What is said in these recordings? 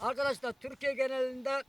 Arkadaşlar Türkiye genelinde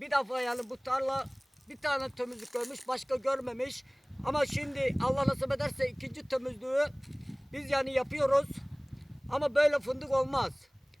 bir defa yani bu tarla bir tane temizlik görmüş başka görmemiş. Ama şimdi Allah nasip ederse ikinci temizliği biz yani yapıyoruz. Ama böyle fındık olmaz.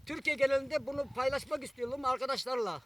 Türkiye genelinde bunu paylaşmak istiyorum arkadaşlarla.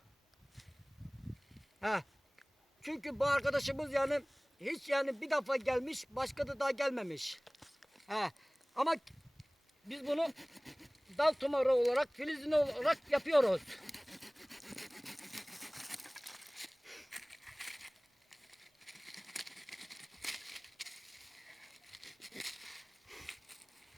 He. Çünkü bu arkadaşımız yani hiç yani bir defa gelmiş başka da daha gelmemiş. He. Ama biz bunu dal tumarı olarak filizini olarak yapıyoruz.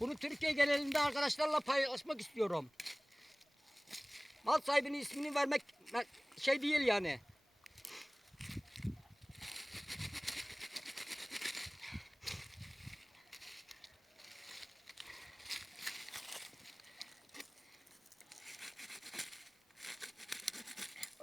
Bunu Türkiye genelinde arkadaşlarla paylaşmak istiyorum. Mal sahibinin ismini vermek şey değil yani.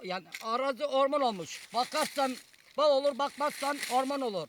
Yani arazi orman olmuş. Bakarsan bal olur, bakmazsan orman olur.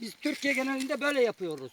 Biz Türkiye genelinde böyle yapıyoruz.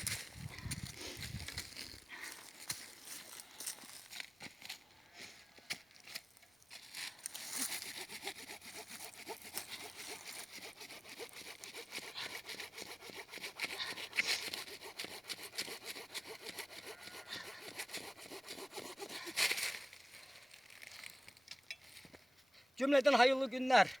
Cümleden hayırlı günler.